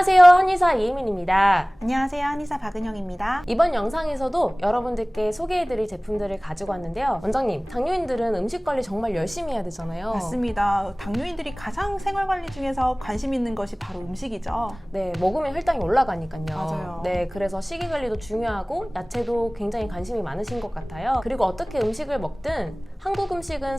안녕하세요. 한의사 이혜민입니다. 안녕하세요. 한의사 박은영입니다. 이번 영상에서도 여러분들께 소개해드릴 제품들을 가지고 왔는데요. 원장님, 당뇨인들은 음식 관리 정말 열심히 해야 되잖아요. 맞습니다. 당뇨인들이 가장 생활 관리 중에서 관심 있는 것이 바로 음식이죠. 네, 먹으면 혈당이 올라가니까요. 맞아요. 네, 그래서 식이 관리도 중요하고 야채도 굉장히 관심이 많으신 것 같아요. 그리고 어떻게 음식을 먹든 한국 음식은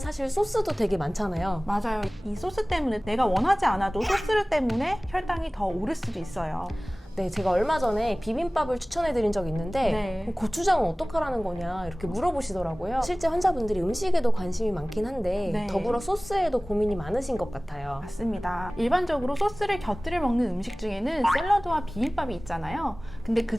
사실 소스도 되게 많잖아요. 맞아요. 이 소스 때문에 내가 원하지 않아도 소스 때문에 혈당이 더 오를 수도 있어요. 네, 제가 얼마 전에 비빔밥을 추천해드린 적이 있는데 네. 그 고추장은 어떡하라는 거냐 이렇게 물어보시더라고요. 실제 환자분들이 음식에도 관심이 많긴 한데 네. 더불어 소스에도 고민이 많으신 것 같아요. 맞습니다. 일반적으로 소스를 곁들여 먹는 음식 중에는 샐러드와 비빔밥이 있잖아요. 근데 그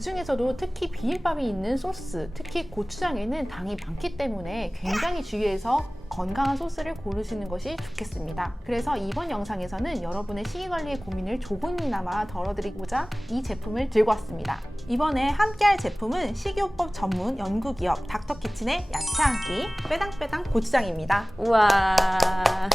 중에서도 특히 비빔밥이 있는 소스, 특히 고추장에는 당이 많기 때문에 굉장히 주의해서 건강한 소스를 고르시는 것이 좋겠습니다. 그래서 이번 영상에서는 여러분의 식이관리의 고민을 조금이나마 덜어드리고자 이 제품을 들고 왔습니다. 이번에 함께할 제품은 식이요법 전문 연구기업 닥터키친의 야채 한끼 빼당빼당 고추장입니다. 우와.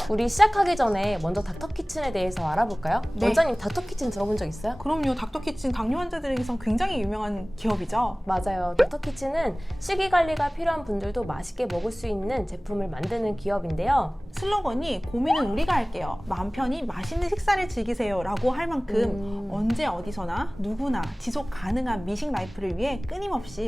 우리 시작하기 전에 먼저 닥터키친에 대해서 알아볼까요? 네. 원장님 닥터키친 들어본 적 있어요? 그럼요. 닥터키친 당뇨 환자들에게선 굉장히 유명한 기업이죠. 맞아요. 닥터키친은 식이 관리가 필요한 분들도 맛있게 먹을 수 있는 제품을 만드는 기업인데요. 슬로건이 고민은 우리가 할게요. 마음 편히 맛있는 식사를 즐기세요. 라고 할 만큼 음. 언제 어디서나 누구나 지속 가능한 미식 라이프를 위해 끊임없이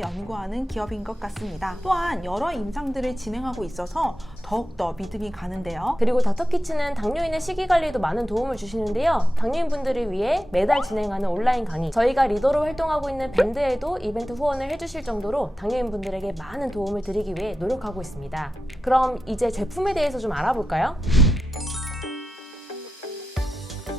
연구하는 기업인 것 같습니다. 또한 여러 임상들을 진행하고 있어서 더욱더 믿음이 가는데요. 그리고 닥터키친은 당뇨인의 식이 관리에도 많은 도움을 주시는데요. 당뇨인 분들을 위해 매달 진행하는 온라인 강의, 저희가 리더로 활동하고 있는 밴드에도 이벤트 후원을 해주실 정도로 당뇨인 분들에게 많은 도움을 드리기 위해 노력하고 있습니다. 그럼 이제 제품에 대해서 좀 알아볼까요?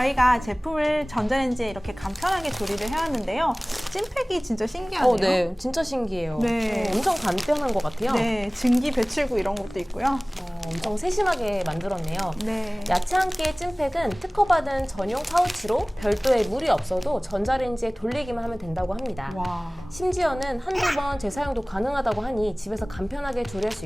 저희가 제품을 전자레인지에 이렇게 간편하게 조리를 해왔는데요. 찜팩이 진짜 신기하네요. 어, 네. 진짜 신기해요. 네. 어, 엄청 간편한 것 같아요. 네, 증기 배출구 이런 것도 있고요. 어, 엄청 세심하게 만들었네요. 네. 야채 한 끼의 찜팩은 특허받은 전용 파우치로 별도의 물이 없어도 전자레인지에 돌리기만 하면 된다고 합니다. 와. 심지어는 한두 번 재사용도 가능하다고 하니 집에서 간편하게 조리할 수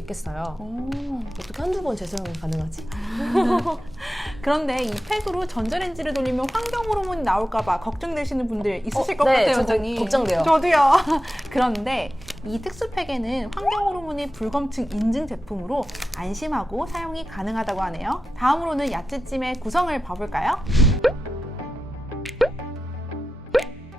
있겠어요. 오. 어떻게 한두 번 재사용이 가능하지? 그런데 이 팩으로 전자레인지를 돌리면 환경 호르몬이 나올까봐 걱정되시는 분들 있으실 어, 것 네, 같아요, 저도 원장님. 걱정돼요. 저도요. 그런데 이 특수 팩에는 환경 호르몬의 불검증 인증 제품으로 안심하고 사용이 가능하다고 하네요. 다음으로는 야채찜의 구성을 봐볼까요?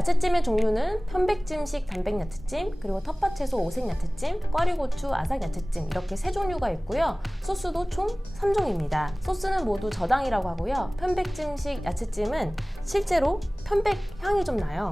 야채찜의 종류는 편백찜식 단백야채찜, 그리고 텃밭채소 오색야채찜, 꽈리고추 아삭야채찜 이렇게 세 종류가 있고요. 소스도 총 3종입니다. 소스는 모두 저당이라고 하고요. 편백찜식 야채찜은 실제로 편백 향이 좀 나요.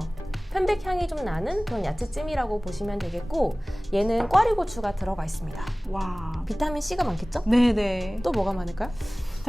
편백 향이 좀 나는 그런 야채찜이라고 보시면 되겠고 얘는 꽈리고추가 들어가 있습니다. 와. 비타민 C가 많겠죠? 네네. 또 뭐가 많을까요?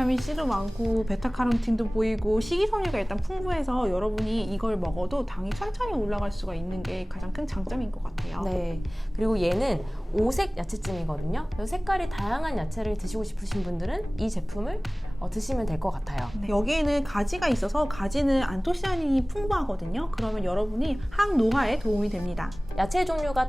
비타민 C도 많고 베타카로틴도 보이고 식이섬유가 일단 풍부해서 여러분이 이걸 먹어도 당이 천천히 올라갈 수가 있는 게 가장 큰 장점인 것 같아요. 네. 그리고 얘는 오색 야채찜이거든요. 색깔이 다양한 야채를 드시고 싶으신 분들은 이 제품을 어, 드시면 될 것 같아요. 네, 여기에는 가지가 있어서 가지는 안토시아닌이 풍부하거든요. 그러면 여러분이 항노화에 도움이 됩니다. 야채 종류가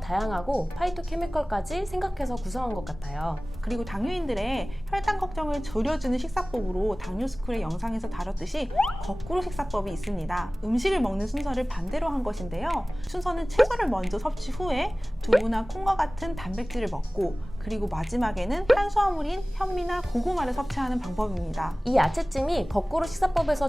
다양하고 파이토케미컬까지 생각해서 구성한 것 같아요. 그리고 당뇨인들의 혈당 걱정을 줄여주는 식사법으로 당뇨스쿨의 영상에서 다뤘듯이 거꾸로 식사법이 있습니다. 음식을 먹는 순서를 반대로 한 것인데요. 순서는 채소를 먼저 섭취 후에 두부나 콩과 같은 단백질을 먹고 그리고 마지막에는 탄수화물인 현미나 고구마를 섭취하는 방법입니다. 이 야채찜이 거꾸로 식사법에서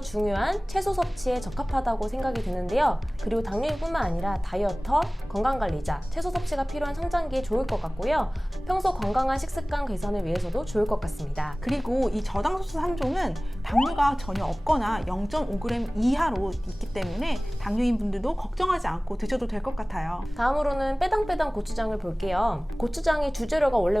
중요한 채소 섭취에 적합하다고 생각이 드는데요. 그리고 당뇨인뿐만 아니라 다이어터, 건강관리자, 채소 섭취가 필요한 성장기에 좋을 것 같고요. 평소 건강한 식습관 개선을 위해서도 좋을 것 같습니다. 그리고 이 저당 소스 3종은 당류가 전혀 없거나 0.5g 이하로 있기 때문에 당뇨인 분들도 걱정하지 않고 드셔도 될 것 같아요. 다음으로는 빼당빼당 고추장을 볼게요. 고추장이 주재료가 원래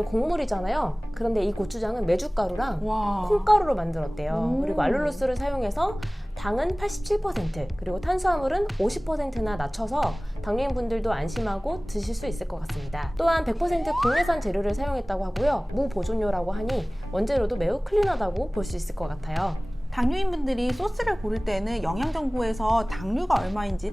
곡물이잖아요. 그런데 이 고추장은 메주가루랑 와. 콩가루로 만들었대요. 오. 그리고 알룰로스를 사용해서 당은 87% 그리고 탄수화물은 50%나 낮춰서 당뇨인 분들도 안심하고 드실 수 있을 것 같습니다. 또한 100% 국내산 재료를 사용했다고 하고요. 무보존료라고 하니 원재료도 매우 클린하다고 볼 수 있을 것 같아요. 당뇨인분들이 소스를 고를 때는 영양 정보에서 당류가 얼마인지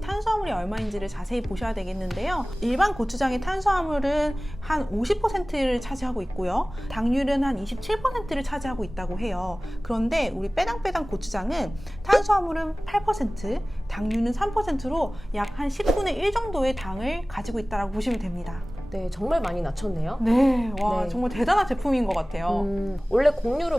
탄수화물이 얼마인지를 자세히 보셔야 되겠는데요. 일반 고추장의 탄수화물은 한 50%를 차지하고 있고요. 당류는 한 27%를 차지하고 있다고 해요. 그런데 우리 빼당빼당 고추장은 탄수화물은 8%, 당류는 3%로 약 한 10분의 1 정도의 당을 가지고 있다고 보시면 됩니다. 네, 정말 많이 낮췄네요. 네, 와 네. 정말 대단한 제품인 것 같아요. 음, 원래 곡류로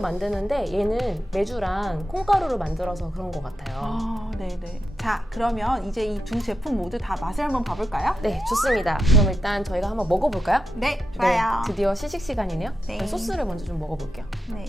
만드는데 얘는 메주랑 콩가루로 만들어서 그런 것 같아요. 아, 네네. 자, 그러면 이제 이 두 제품 모두 다 맛을 한번 봐볼까요? 네, 좋습니다. 그럼 일단 저희가 한번 먹어볼까요? 네, 네, 드디어 시식 시간이네요. 네. 소스를 먼저 좀 먹어볼게요. 네.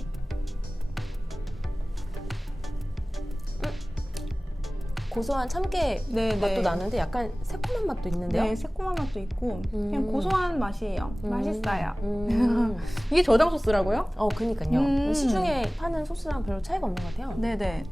고소한 참깨 네, 맛도 나는데 약간 새콤한 맛도 있는데요. 네, 새콤한 맛도 있고 음. 그냥 고소한 맛이에요. 음, 맛있어요. 음. 이게 저장 소스라고요? 어, 그니까요. 음. 시중에 파는 소스랑 별로 차이가 없는 것 같아요. 네네.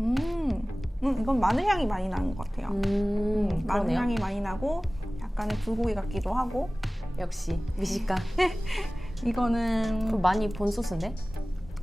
음, 음, 이건 마늘 향이 많이 나는 것 같아요. 음, 음, 마늘 그러네요. 향이 많이 나고 약간의 불고기 같기도 하고 역시 미식가. 이거는 많이 본 소스인데?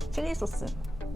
칠리 소스.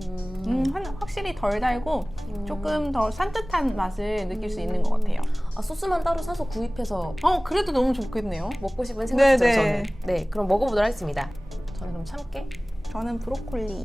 음, 음, 한- 확실히 덜 달고 음. 조금 더 산뜻한 맛을 느낄 수 있는 것 같아요. 아, 소스만 따로 사서 구입해서 어, 그래도 너무 좋겠네요. 먹고 싶은 생각이죠, 네, 네. 저는. 네, 그럼 먹어보도록 하겠습니다. 저는 그럼 참깨. 저는 브로콜리.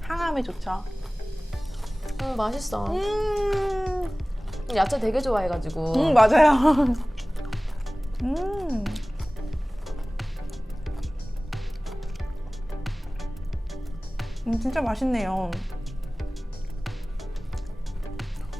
항암에 좋죠. 음, 맛있어. 음, 야채 되게 좋아해가지고. 음 맞아요. 음. 진짜 맛있네요.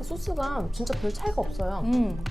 소스가 진짜 별 차이가 없어요. 음,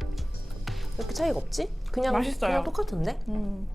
왜 이렇게 차이가 없지? 그냥, 맛있어요. 그냥 똑같은데? 음.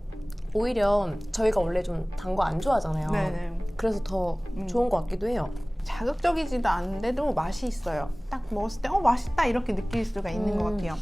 오히려 저희가 원래 좀 단 거 안 좋아하잖아요. 네네. 그래서 더 음. 좋은 것 같기도 해요. 자극적이지도 않은데도 맛이 있어요. 딱 먹었을 때, 어, 맛있다. 이렇게 느낄 수가 있는 음. 것 같아요.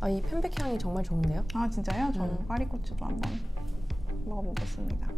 아, 이 편백 향이 정말 좋은데요? 아, 진짜요? 저는 음. 파리고추도 한번 먹어보겠습니다.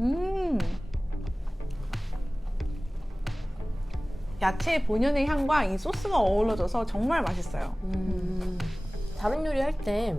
음. 야채 본연의 향과 이 소스가 어우러져서 정말 맛있어요. 음. 다른 요리 할 때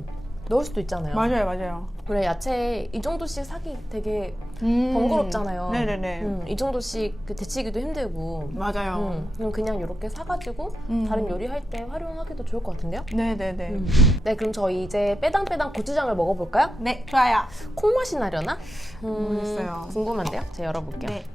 넣을 수도 있잖아요. 맞아요, 맞아요. 그래, 야채 이 정도씩 사기 되게 음. 번거롭잖아요. 네네네. 음, 이 정도씩 그 데치기도 힘들고. 맞아요. 음, 그럼 그냥 이렇게 사가지고 음. 다른 요리할 때 활용하기도 좋을 것 같은데요? 네네네. 음. 네, 그럼 저희 이제 빼당빼당 고추장을 먹어볼까요? 네, 좋아요. 콩 맛이 나려나? 음, 모르겠어요. 궁금한데요? 제가 열어볼게요. 네.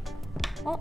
어?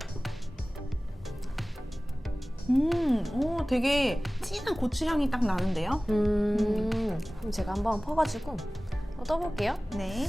음, 오, 되게 진한 고추 향이 딱 나는데요? 음, 그럼 제가 한번 퍼가지고 떠볼게요. 네.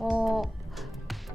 어,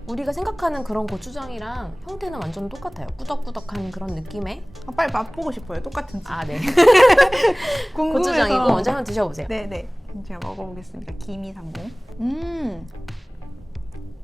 우리가 생각하는 그런 고추장이랑 형태는 완전 똑같아요. 꾸덕꾸덕한 그런 느낌의. 아, 빨리 맛보고 싶어요. 똑같은지. 아, 네. 궁금해서. 고추장이고 먼저 한번 드셔보세요. 네네. 제가 먹어보겠습니다. 기미상공. 음.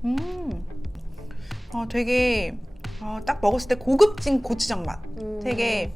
음. 어, 되게 어, 딱 먹었을 때 고급진 고추장 맛. 음. 되게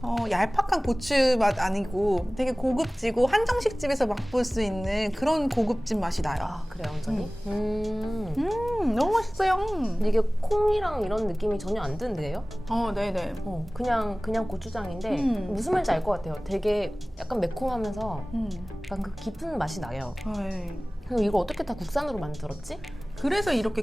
어, 얄팍한 고추 맛 아니고 되게 고급지고 한정식 집에서 맛볼 수 있는 그런 고급진 맛이 나요. 아, 그래요, 완전히? 음. 음, 너무 맛있어요. 근데 이게 콩이랑 이런 느낌이 전혀 안 드는데요? 어, 네네. 어, 그냥 그냥 고추장인데 음. 무슨 말인지 알 것 같아요. 되게 약간 매콤하면서 음. 약간 그 깊은 맛이 나요. 어이. 그럼 이거 어떻게 다 국산으로 만들었지? 그래서 이렇게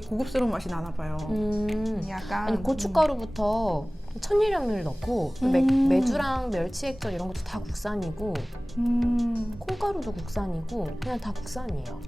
고급스러운 맛이 나나 봐요. 음. 약간 아니 고춧가루부터 천일염을 넣고 매, 음. 메주랑 멸치액젓 이런 것도 다 국산이고 음, 콩가루도 국산이고 그냥 다 국산이에요.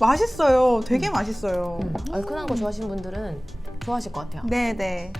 맛있어요. 되게 맛있어요. 음. 얼큰한 거 좋아하시는 분들은 좋아하실 것 같아요. 네네.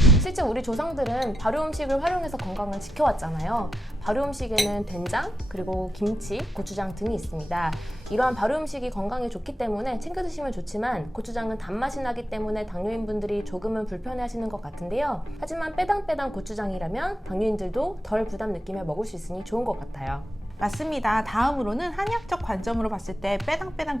실제 우리 조상들은 발효 음식을 활용해서 건강을 지켜왔잖아요. 발효 음식에는 된장, 그리고 김치, 고추장 등이 있습니다. 이러한 발효 음식이 건강에 좋기 때문에 챙겨 드시면 좋지만 고추장은 단맛이 나기 때문에 당뇨인 분들이 조금은 불편해 하시는 것 같은데요. 하지만 빼당빼당 고추장이라면 당뇨인들도 덜 부담 느끼며 먹을 수 있으니 좋은 것 같아요. 맞습니다. 다음으로는 한의학적 관점으로 봤을 때 빼당빼당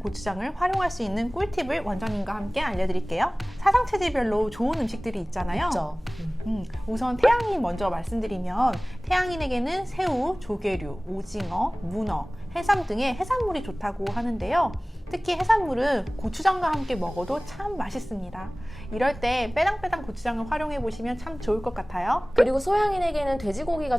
고추장을 활용할 수 있는 꿀팁을 원장님과 함께 알려드릴게요. 사상체질별로 좋은 음식들이 있잖아요. 있죠? 음, 우선 태양인 먼저 말씀드리면 태양인에게는 새우, 조개류, 오징어, 문어, 해삼 등의 해산물이 좋다고 하는데요. 특히 해산물은 고추장과 함께 먹어도 참 맛있습니다. 이럴 때 빼당빼당 고추장을 활용해 보시면 참 좋을 것 같아요. 그리고 소양인에게는 돼지고기가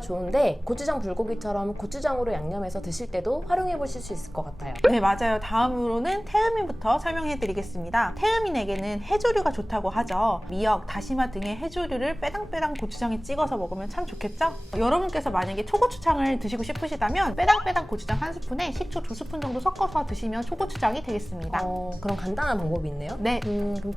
좋은데 고추장 불고기처럼 고추장으로 양념해서 드실 때도 활용해 보실 수 있을 것 같아요. 네, 맞아요. 다음으로는 태음인부터 설명해 드리겠습니다. 태음인에게는 해조류가 좋다고 하죠. 미역, 다시마 등의 해조류를 빼당빼당 고추장에 찍어서 먹으면 참 좋겠죠? 여러분께서 만약에 초고추장을 드시고 싶으시다면 빼당빼당 고추장 한 스푼 에 식초 두 스푼 정도 섞어서 드시면 초고추장이 되겠습니다. 어, 그런 간단한 방법이 있네요. 네. 음, 그럼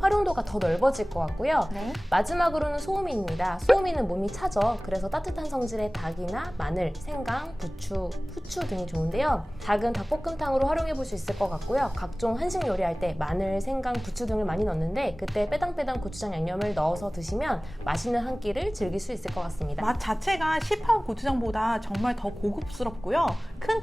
활용도가 더 넓어질 것 같고요. 네. 마지막으로는 소음인입니다. 소음인은 몸이 차죠. 그래서 따뜻한 성질의 닭이나 마늘, 생강, 부추, 후추 등이 좋은데요. 닭은 닭볶음탕으로 활용해 볼 수 있을 것 같고요. 각종 한식 요리할 때 마늘, 생강, 부추 등을 많이 넣는데 그때 빼당빼당 고추장 양념을 넣어서 드시면 맛있는 한 끼를 즐길 수 있을 것 같습니다. 맛 자체가 시판 고추장보다 정말 더 고급스럽고요. 큰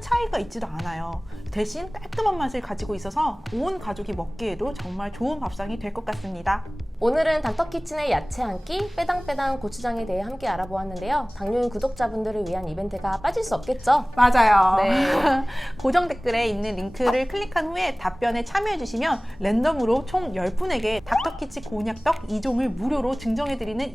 차이가 있지도 않아요. 대신 깔끔한 맛을 가지고 있어서 온 가족이 먹기에도 정말 좋은 밥상이 될 것 같습니다. 오늘은 닥터키친의 야채 한 끼, 빼당빼당 고추장에 대해 함께 알아보았는데요. 당뇨인 구독자분들을 위한 이벤트가 빠질 수 없겠죠? 맞아요. 네. 고정 댓글에 있는 링크를 클릭한 후에 답변에 참여해주시면 랜덤으로 총 10분에게 닥터키치 곤약떡 2종을 무료로 증정해드리는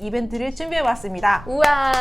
이벤트를 준비해왔습니다. 우와!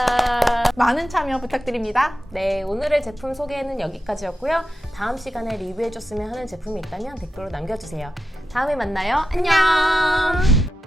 많은 참여 부탁드립니다. 네, 오늘의 제품 소개는 여기까지였 고요. 다음 시간에 리뷰해줬으면 하는 제품이 있다면 댓글로 남겨주세요. 다음에 만나요. 안녕!